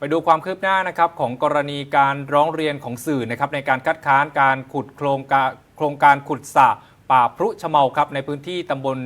ไปดูความคืบหน้านะครับของกรณีการร้องเรียนของสื่อนะครับในการคัดค้านการขุดโครงการโครงการขุดสระป่าพรุชะเมาครับในพื้นที่ตำบล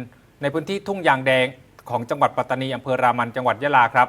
ในพื้นที่ทุ่งยางแดงของจังหวัดปัตตานีอำเภอรามันจังหวัดยะลาครับ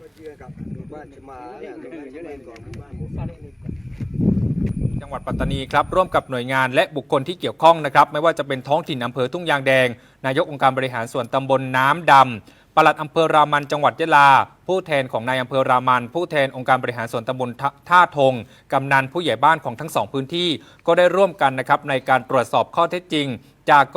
มาเจอกับหมู่บ้านชมาเนี่ยหมู่บ้านชมาก่อนหมู่บ้านหมู่จังหวัดปัตตานีครับร่วมกับหน่วยงานและบุคคลที่เกี่ยวข้องนะครับไม่ว่าจะเป็นท้องถิ่นอำเภอทุ่งยางแดง นายกองค์การบริหารส่วนตำบลน้ำดำปลัดอำเภอรามันจังหวัดยะลา ผู้แทนของนายอำเภอรามัน ผู้แทนองค์การบริหารส่วนตำบลท่าทงกำนันผู้ใหญ่บ้านของทั้งสองพื้นที่ ก็ได้ร่วมกันนะครับในการตรวจสอบข้อเท็จจริง จากก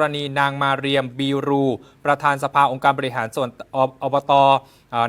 รณีนางมาเรียมบีรู ประธานสภาองค์การบริหารส่วนอบต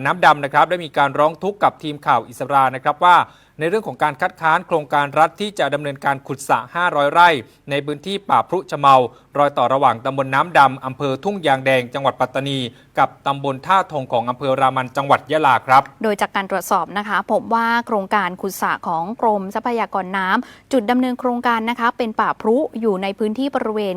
น้ำดำนะครับได้มีการร้องทุกข์กับทีมข่าวอิสรานะครับว่าในเรื่องของการคัดค้านโครงการรัฐที่จะดำเนินการขุดสระ 500 ไร่ ในพื้นที่ป่าพรุชะเมารอยต่อระหว่างตำบลน้ำดำอำเภอทุ่งยางแดง จังหวัดปัตตานี กับตำบลท่าทงของอำเภอรามันจังหวัดยะลาครับ โดยจากการตรวจสอบนะคะพบว่าโครงการขุดสระของกรมทรัพยากรน้ำจุดดำเนินโครงการนะคะเป็นป่าพรุอยู่ในพื้นที่บริเวณ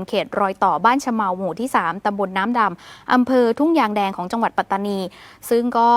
เขตรอยต่อบ้านชะเมาหมู่ที่ 3ตำบลน้ำดำอำเภอทุ่งยางแดงของจังหวัดปัตตานี ซึ่งก็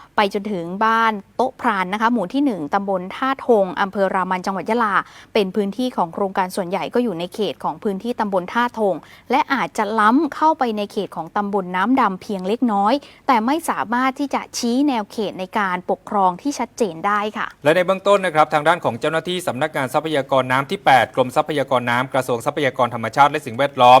ไปจนถึงบ้านโต๊ะพรานนะคะหมู่ที่ 1ตำบลท่าทงอำเภอรามันจังหวัดยะลา เป็นพื้นที่ของโครงการส่วนใหญ่ก็อยู่ในเขตของพื้นที่ตำบลท่าทง และอาจจะล้ำเข้าไปในเขตของตำบลน้ำดำเพียงเล็กน้อย แต่ไม่สามารถที่จะชี้แนวเขตในการปกครองที่ชัดเจนได้ค่ะ และในเบื้องต้นนะครับทางด้านของเจ้าหน้าที่สำนักงานทรัพยากรน้ำที่ 8 กรมทรัพยากรน้ำกระทรวงทรัพยากรธรรมชาติและสิ่งแวดล้อม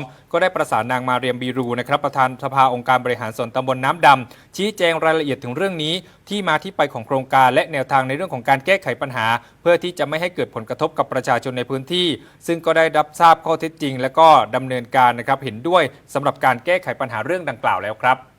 ก็ได้ประสานนางมาเรียมบีรูนะครับประธานสภาองค์การบริหารส่วนตำบลน้ำดำชี้แจงรายละเอียดถึงเรื่องนี้ ที่มาที่ไปของโครงการและแนวทางในเรื่องของการแก้ไขปัญหา เพื่อที่จะไม่ให้เกิดผลกระทบกับประชาชนในพื้นที่ ซึ่งก็ได้รับทราบข้อเท็จจริง และก็ดำเนินการนะครับเห็นด้วยสำหรับการแก้ไขปัญหาเรื่องดังกล่าวแล้วครับ